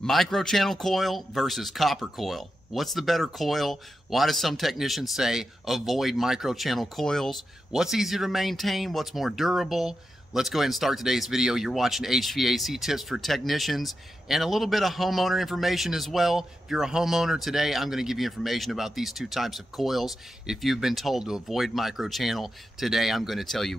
Microchannel coil versus copper coil. What's the better coil? Why do some technicians say avoid microchannel coils? What's easier to maintain? What's more durable? Let's go ahead and start today's video. You're watching HVAC tips for technicians and a little bit of homeowner information as well. If you're a homeowner today, I'm gonna give you information about these two types of coils. If you've been told to avoid microchannel, today I'm gonna tell you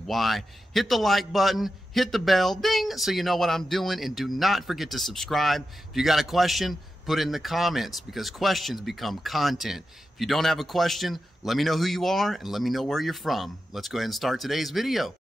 why. Hit the like button, hit the bell, ding, so you know what I'm doing, and do not forget to subscribe. If you got a question, put it in the comments because questions become content. If you don't have a question, let me know who you are and let me know where you're from. Let's go ahead and start today's video.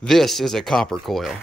This is a copper coil.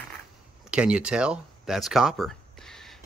Can you tell? That's copper.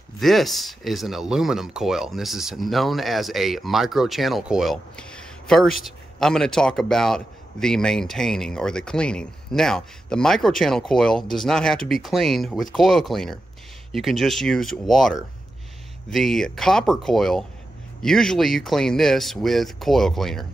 This is an aluminum coil, and this is known as a microchannel coil. First, I'm going to talk about the maintaining or the cleaning. Now, the microchannel coil does not have to be cleaned with coil cleaner. You can just use water. The copper coil, usually you clean this with coil cleaner.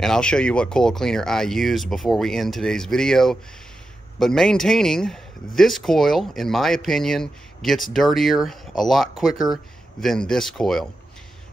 And I'll show you what coil cleaner I use before we end today's video. But maintaining this coil, in my opinion, gets dirtier a lot quicker than this coil.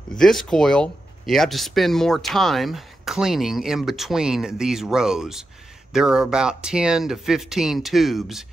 This coil, you have to spend more time cleaning in between these rows. There are about 10 to 15 tubes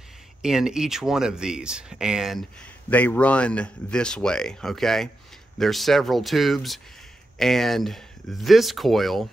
in each one of these and they run this way, okay? There's several tubes and this coil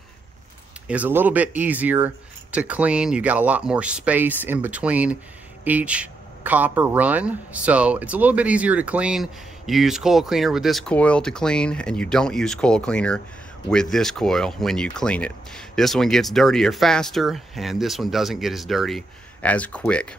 is a little bit easier to clean. You got a lot more space in between each copper run. So it's a little bit easier to clean. You use coil cleaner with this coil to clean and you don't use coil cleaner with this coil when you clean it. This one gets dirtier faster and this one doesn't get as dirty as quick.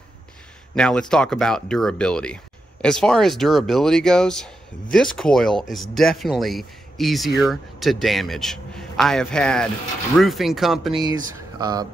Now let's talk about durability. As far as durability goes, this coil is definitely easier to damage. I have had roofing companies, uh,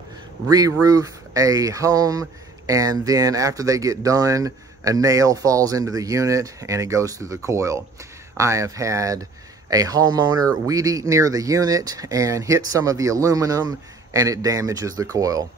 re-roof a home and then after they get done, a nail falls into the unit and it goes through the coil. I have had a homeowner weed eat near the unit and hit some of the aluminum and it damages the coil.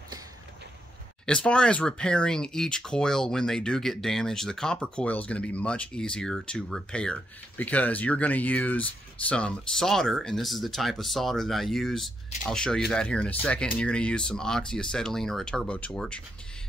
As far as repairing each coil when they do get damaged, the copper coil is going to be much easier to repair because you're going to use some solder, and this is the type of solder that I use. I'll show you that here in a second, and you're going to use some oxyacetylene or a turbo torch.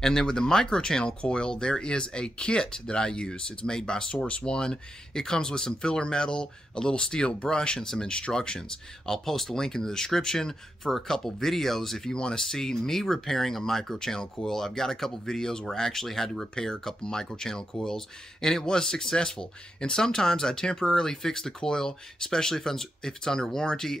And then with the microchannel coil, there is a kit that I use. It's made by Source One. It comes with some filler metal, a little steel brush, and some instructions. I'll post a link in the description for a couple videos if you want to see me repairing a microchannel coil. I've got a couple videos where I actually had to repair a couple microchannel coils, and it was successful. And sometimes I temporarily fix the coil, especially if, if it's under warranty,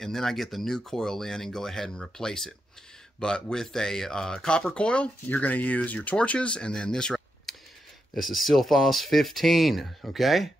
and then I get the new coil in and go ahead and replace it. But with a uh, copper coil, you're going to use your torches and then this. This is Silphos 15, okay?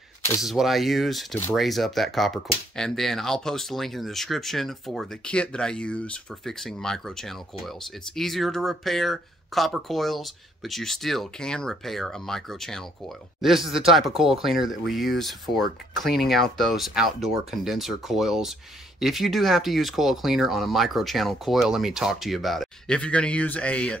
This is what I use to braze up that copper coil. And then I'll post a link in the description for the kit that I use for fixing microchannel coils. It's easier to repair copper coils, but you still can repair a microchannel coil. This is the type of coil cleaner that we use for cleaning out those outdoor condenser coils. If you do have to use coil cleaner on a microchannel coil, let me talk to you about it. If you're going to use a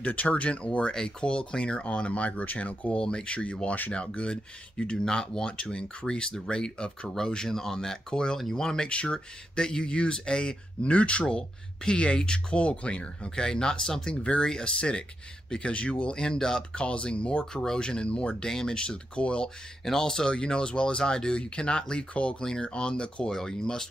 detergent or a coil cleaner on a microchannel coil, make sure you wash it out good. You do not want to increase the rate of corrosion on that coil, and you want to make sure that you use a neutral pH coil cleaner, okay? Not something very acidic because you will end up causing more corrosion and more damage to the coil. And also, you know as well as I do, you cannot leave coil cleaner on the coil. You must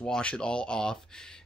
wash it all off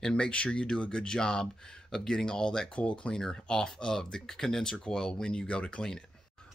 and make sure you do a good job of getting all that coil cleaner off of the condenser coil when you go to clean it.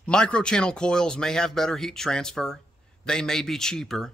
Microchannel coils may have better heat transfer. They may be cheaper.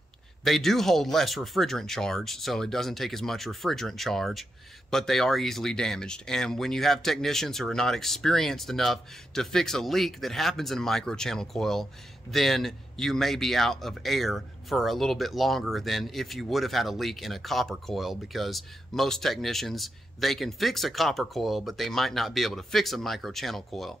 They do hold less refrigerant charge, so it doesn't take as much refrigerant charge but they are easily damaged. And when you have technicians who are not experienced enough to fix a leak that happens in a microchannel coil, then you may be out of air for a little bit longer than if you would have had a leak in a copper coil because most technicians they can fix a copper coil but they might not be able to fix a microchannel coil.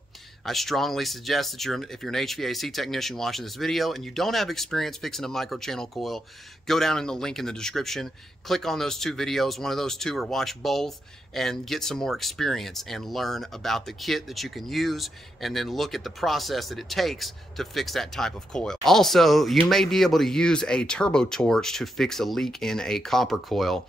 I strongly suggest that you're if you're an HVAC technician watching this video and you don't have experience fixing a microchannel coil, go down in the link in the description, click on those two videos, one of those two or watch both and get some more experience and learn about the kit that you can use and then look at the process that it takes to fix that type of coil. Also, you may be able to use a turbo torch to fix a leak in a copper coil,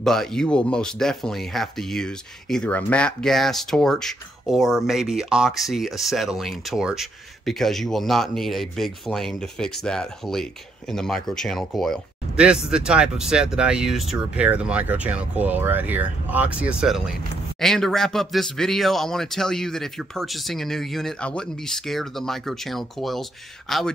but you will most definitely have to use either a MAPP gas torch or maybe oxyacetylene torch because you will not need a big flame to fix that leak in the microchannel coil. This is the type of set that I use to repair the microchannel coil right here, oxyacetylene. And to wrap up this video, I want to tell you that if you're purchasing a new unit, I wouldn't be scared of the microchannel coils. I would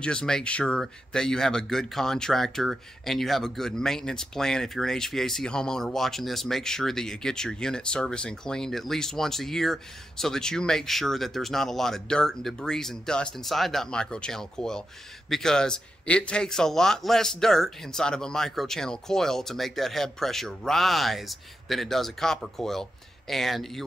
just make sure that you have a good contractor and you have a good maintenance plan. If you're an HVAC homeowner watching this, make sure that you get your unit serviced and cleaned at least once a year so that you make sure that there's not a lot of dirt and debris and dust inside that microchannel coil because it takes a lot less dirt inside of a microchannel coil to make that head pressure rise than it does a copper coil and you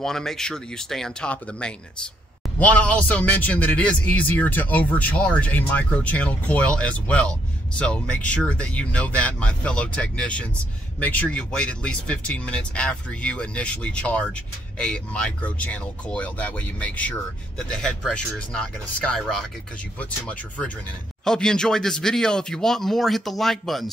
want to make sure that you stay on top of the maintenance. Want to also mention that it is easier to overcharge a microchannel coil as well. So make sure that you know that, my fellow technicians. Make sure you wait at least 15 minutes after you initially charge a microchannel coil. That way you make sure that the head pressure is not going to skyrocket because you put too much refrigerant in it. Hope you enjoyed this video. If you want more, hit the like button,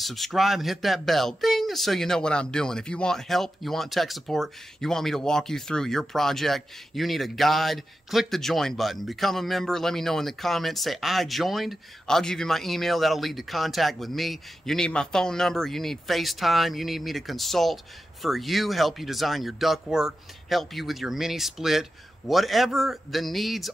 subscribe, and hit that bell, ding, so you know what I'm doing. If you want help, you want tech support, you want me to walk you through your project, you need a guide, click the join button. Become a member. Let me know in the comments. Say, I joined. I'll give you my email. That'll lead to contact with me. You need my phone number. You need FaceTime. You need me to consult for you, help you design your ductwork, help you with your mini split, whatever the needs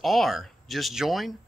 are. Just join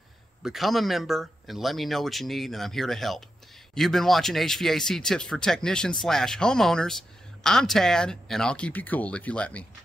become a member, and let me know what you need, and I'm here to help. You've been watching HVAC Tips for Technicians slash Homeowners. I'm Tad, and I'll keep you cool if you let me.